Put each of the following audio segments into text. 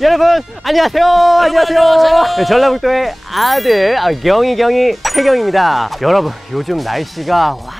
여러분 안녕하세요. 안녕하세요. 네, 전라북도의 아들 아, 경이 경이 태경입니다. 여러분 요즘 날씨가 와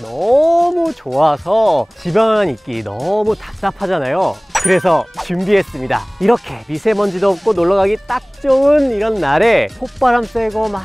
너무 좋아서 집안 있기 너무 답답하잖아요. 그래서 준비했습니다. 이렇게 미세먼지도 없고 놀러가기 딱 좋은 이런 날에 폭바람 쐬고 막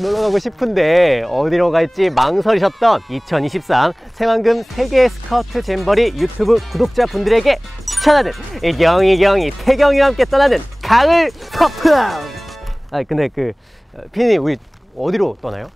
놀러가고 싶은데 어디로 갈지 망설이셨던 2023 새만금 세계 스커트 잼버리 유튜브 구독자분들에게 추천하는 이 경이 경이 태경이와 함께 떠나는 가을 서프 아 근데 그 어, 피디님 우리 어디로 떠나요?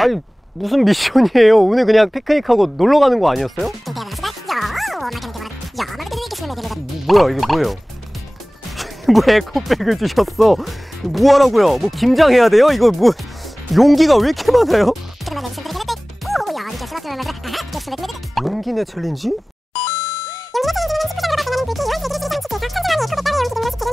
아니 무슨 미션이에요 오늘 그냥 피크닉하고 놀러 가는 거 아니었어요? 뭐, 뭐야 이게 뭐예요? 뭐 에코백을 주셨어 뭐 하라고요? 뭐 김장해야 돼요? 이거 뭐 용기가 왜 이렇게 많아요? 용기내 챌린지?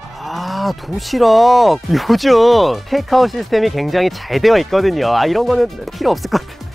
아 도시락. 요즘 테이크아웃 시스템이 굉장히 잘 되어 있거든요. 아 이런 거는 필요 없을 것 같아요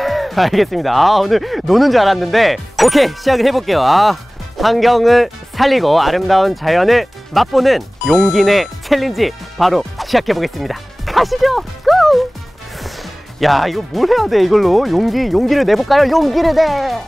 알겠습니다. 아 오늘 노는 줄 알았는데 오케이 시작을 해볼게요. 아 환경을 살리고 아름다운 자연을 맛보는 용기내 챌린지 바로 시작해 보겠습니다. 가시죠 고! 야 이거 뭘 해야 돼 이걸로? 용기 용기를 내볼까요? 용기를 내!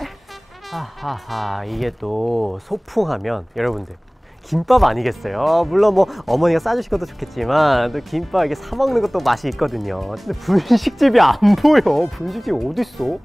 하하하 이게 또 소풍하면 여러분들 김밥 아니겠어요? 물론 뭐 어머니가 싸주실 것도 좋겠지만 또 김밥 이게 사 먹는 것도 맛이 있거든요. 근데 분식집이 안 보여. 분식집 어디 있어?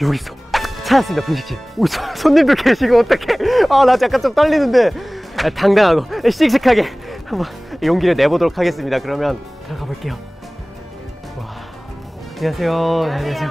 여기 있어 찾았습니다. 분식집 오, 손- 손님들 계시고 어떡해. 아나 약간 좀 떨리는데. 아, 당당하고 씩씩하게 한번 용기를 내보도록 하겠습니다. 그러면 들어가 볼게요. 와 안녕하세요. 네, 안녕하세요.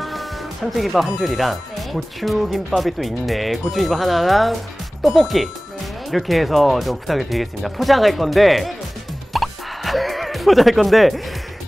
참치김밥 한 줄이랑 네. 고추김밥이 또 있네. 고추김밥 하나랑 떡볶이. 네. 이렇게 해서 좀 부탁을 드리겠습니다. 포장할 건데. 네네. 포장할 건데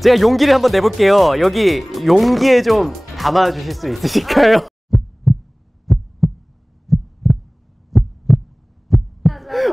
제가 용기를 한번 내볼게요. 여기 용기에 좀 담아 주실 수 있으실까요?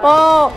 어.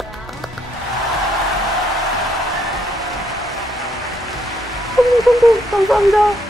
성공 성공 감사합니다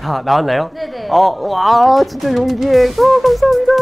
다 나왔나요? 네네. 어, 와, 진짜 용기에. 어, 감사합니다.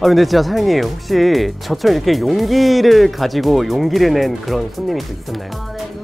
아, 근데 진짜 사장님, 혹시 저처럼 이렇게 용기를 가지고 용기를 낸 그런 손님이 또 있었나요? 아, 네.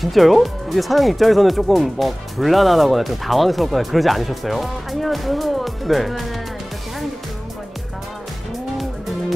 진짜요? 이게 사장님 입장에서는 조금 뭐 곤란하다거나 좀 당황스럽거나 그러지 않으셨어요? 어, 아니요, 저도 어떻게 네. 보면은 이렇게 하는 게 좋은 거니까.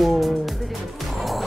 우와.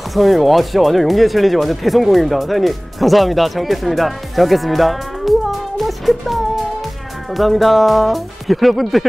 사장님, 와, 진짜 완전 용기의 챌린지 완전 대성공입니다. 사장님, 감사합니다. 잘 먹겠습니다. 감사합니다. 잘 먹겠습니다. 우와, 맛있겠다. 감사합니다. 여러분들,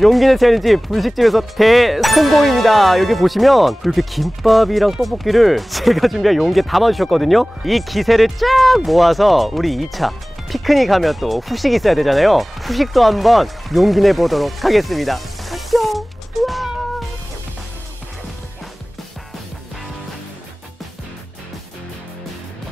용기의 챌린지 분식집에서 대성공입니다. 여기 보시면 이렇게 김밥이랑 떡볶이를 제가 준비한 용기에 담아주셨거든요. 이 기세를 쫙 모아서 우리 2차 피크닉 하면 또 후식 있어야 되잖아요. 후식도 한번 용기 내보도록 하겠습니다. 가시죠.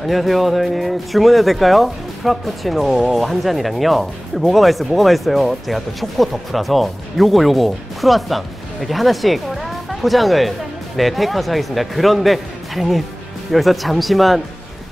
안녕하세요, 사장님. 주문해도 될까요? 프라푸치노 한 잔이랑요. 뭐가 맛있어요? 뭐가 맛있어요? 제가 또 초코 덕후라서 요거 요거 크루아상 이렇게 하나씩 포장을 네 테이크아웃 하겠습니다. 그런데 사장님 여기서 잠시만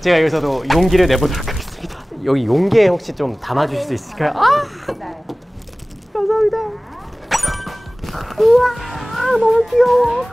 제가 여기서도 용기를 내보도록 하겠습니다. 여기 용기에 혹시 좀 담아주실 수 있을까요? 아 감사합니다. 우와 너무 귀여워.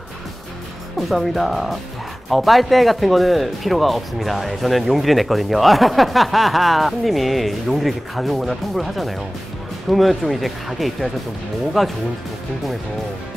감사합니다. 어, 빨대 같은 거는 필요가 없습니다. 네, 저는 용기를 냈거든요. 손님이 용기를 이렇게 가져오거나 텀블 하잖아요. 그러면 좀 이제 가게 입장에서 좀 뭐가 좋은지 좀 궁금해서.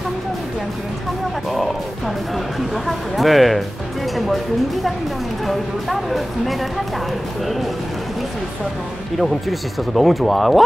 삼성에 대한 그런 참여가 어. 저는 좋기도 하고요. 네. 어쨌든 뭐 용기 같은 경우는 저희도 따로 구매를 하지 않고 드릴 수 있어서 일용 금 줄일 수 있어서 너무 좋아. 와,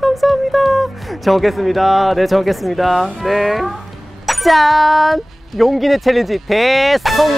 감사합니다. 잘 먹겠습니다. 네, 잘 먹겠습니다. 네. 짠! 용기내 챌린지 대성공!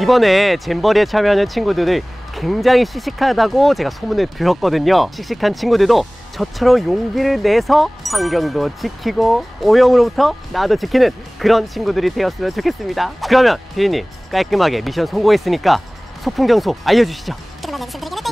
이번에 잼버리에 참여하는 친구들을 굉장히 씩씩하다고 제가 소문을 들었거든요. 씩씩한 친구들도 저처럼 용기를 내서 환경도 지키고 오염으로부터 나도 지키는 그런 친구들이 되었으면 좋겠습니다. 그러면 피디님 깔끔하게 미션 성공했으니까 소풍 장소 알려주시죠.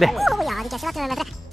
네.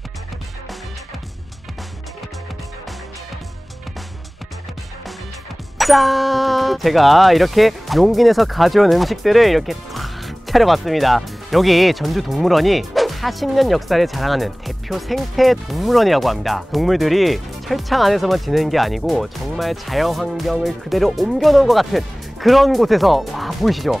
짠! 제가 이렇게 용기 내서 가져온 음식들을 이렇게 탁 차려봤습니다. 여기 전주 동물원이 40년 역사를 자랑하는 대표 생태 동물원이라고 합니다. 동물들이 철창 안에서만 지내는 게 아니고 정말 자연 환경을 그대로 옮겨놓은 것 같은 그런 곳에서 와 보이시죠?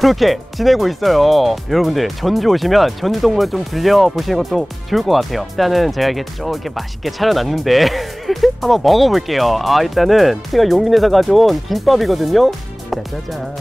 저렇게 지내고 있어요. 여러분들 전주 오시면 전주 동물 좀 들려 보시는 것도 좋을 것 같아요. 일단은 제가 이렇게 좀 이렇게 맛있게 차려놨는데 한번 먹어볼게요. 아 일단은 제가 용기 내서 가져온 김밥이거든요. 짜자잔.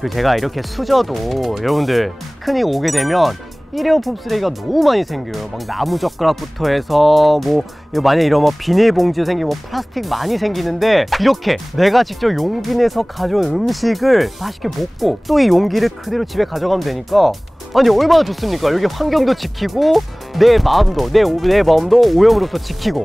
그리고 제가 이렇게 수저도 여러분들 흔히 오게 되면 일회용품 쓰레기가 너무 많이 생겨요. 막 나무 젓가락부터 해서 뭐 만약에 이런 뭐 비닐봉지 생기고 뭐 플라스틱 많이 생기는데 이렇게 내가 직접 용기 내서 가져온 음식을 맛있게 먹고 또 이 용기를 그대로 집에 가져가면 되니까 아니 얼마나 좋습니까? 여기 환경도 지키고 내 마음도 내, 오- 내 마음도 오염으로부터 지키고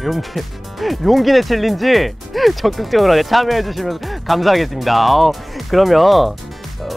여러분들 용기 내 챌린지 적극적으로 참여해 주시면 감사하겠습니다. 어, 그러면 어,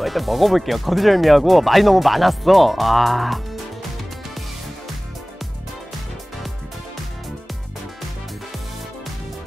일단 먹어볼게요. 거두절미하고 많이 너무 많았어. 아.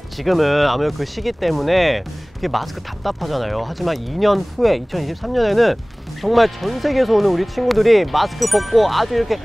지금은 아무래도 그 시기 때문에 이게 마스크 답답하잖아요. 하지만 2년 후에 2023년에는 정말 전 세계에서 오는 우리 친구들이 마스크 벗고 아주 이렇게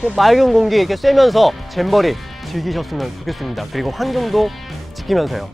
그 맑은 공기 이렇게 쐬면서 잼버리 즐기셨으면 좋겠습니다. 그리고 환경도 지키면서요.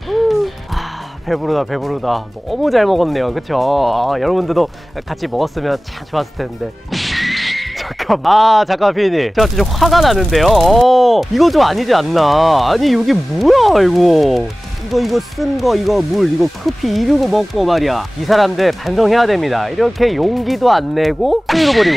아, 배부르다, 배부르다. 너무 잘 먹었네요. 그쵸? 아, 여러분들도 같이 먹었으면 참 좋았을 텐데. 잠깐만. 아, 잠깐, 피디님. 제가 진짜 화가 나는데요. 어, 이거 좀 아니지 않나. 아니, 여기 뭐야, 이거. 이거, 이거 쓴 거, 이거 물, 이거 커피 이르고 먹고 말이야. 이 사람들 반성해야 됩니다. 이렇게 용기도 안 내고 쓰이고 버리고.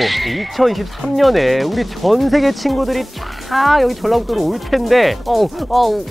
2023년에 우리 전 세계 친구들이 다 여기 전라북도로 올 텐데, 어우, 어우.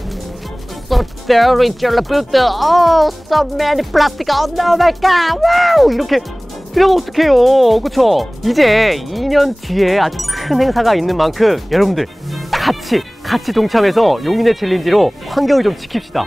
So in 전라북도, oh, so many plastic, oh no my god, wow! 이렇게 이러면 어떡해요. 그쵸? 이제 2년 뒤에 아주 큰 행사가 있는 만큼 여러분들 같이, 같이 동참해서 용인의 챌린지로 환경을 좀 지킵시다.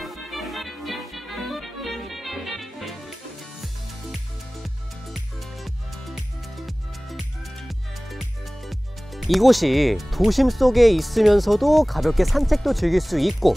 이곳이 도심 속에 있으면서도 가볍게 산책도 즐길 수 있고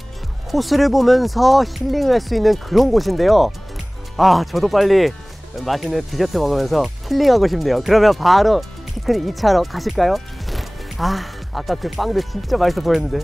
호수를 보면서 힐링을 할 수 있는 그런 곳인데요. 아, 저도 빨리 맛있는 디저트 먹으면서 힐링하고 싶네요. 그러면 바로 피크닉 2차로 가실까요? 아, 아까 그 빵들 진짜 맛있어 보였는데.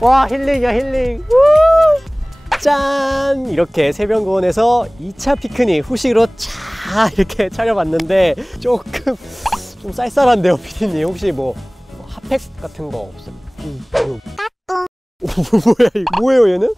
와, 힐링이야, 힐링. 우! 짠! 이렇게 새벽공원에서 2차 피크닉 후식으로 차 이렇게 차려봤는데 조금 좀 쌀쌀한데요, 피디님. 혹시 뭐 핫팩 같은 거 없어요? 음, 음. 뭐야, 이거 뭐예요, 얘는?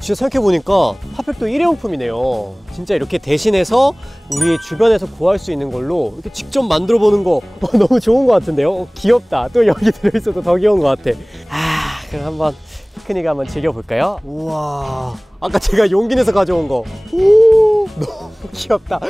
진짜 생각해보니까 핫팩도 일회용품이네요. 진짜 이렇게 대신해서 우리 주변에서 구할 수 있는 걸로 이렇게 직접 만들어 보는 거 어, 너무 좋은 것 같은데요? 어, 귀엽다. 또 여기 들어있어도 더 귀여운 것 같아. 아, 그럼 한번 피크닉 한번 즐겨볼까요? 우와. 아까 제가 용기 내서 가져온 거. 오, 너무 귀엽다.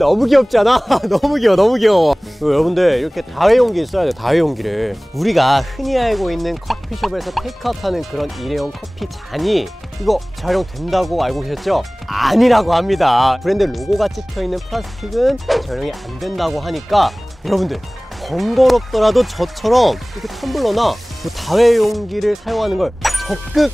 음, 너무 귀엽잖아. 너무 귀여워, 너무 귀여워. 그리고 여러분들 이렇게 다회용기 있어야 돼, 다회용기를. 우리가 흔히 알고 있는 커피숍에서 테이크아웃하는 그런 일회용 커피 잔이 이거 재활용된다고 알고 계셨죠? 아니라고 합니다. 브랜드 로고가 찍혀 있는 플라스틱은 재활용이 안 된다고 하니까 여러분들 번거롭더라도 저처럼 이렇게 텀블러나 그 다회용기를 사용하는 걸 적극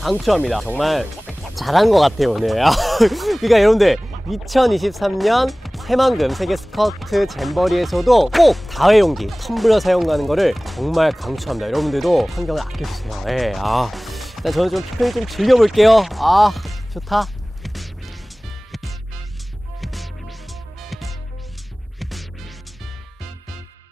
강추합니다. 정말 잘한 것 같아요 오늘. 아, 그러니까 여러분들 2023년 새만금 세계 스커트 잼버리에서도 꼭 다회용기 텀블러 사용하는 거를 정말 강추합니다. 여러분들도 환경을 아껴주세요. 예, 아, 일단 저는 좀 피크닉 좀 즐겨볼게요. 아, 좋다.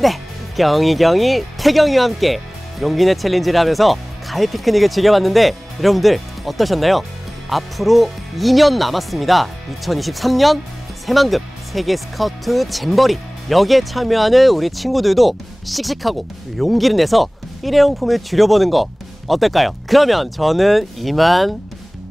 네, 경이 경이 태경이와 함께 용기내 챌린지를 하면서 가을 피크닉을 즐겨봤는데 여러분들 어떠셨나요? 앞으로 2년 남았습니다. 2023년 새만금 세계 스카우트 잼버리 여기에 참여하는 우리 친구들도 씩씩하고 용기를 내서 일회용품을 줄여보는 거 어떨까요? 그러면 저는 이만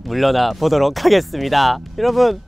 물러나 보도록 하겠습니다. 여러분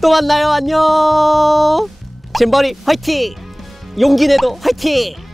또 만나요. 안녕. 잼버리 화이팅! 용기 내도 화이팅!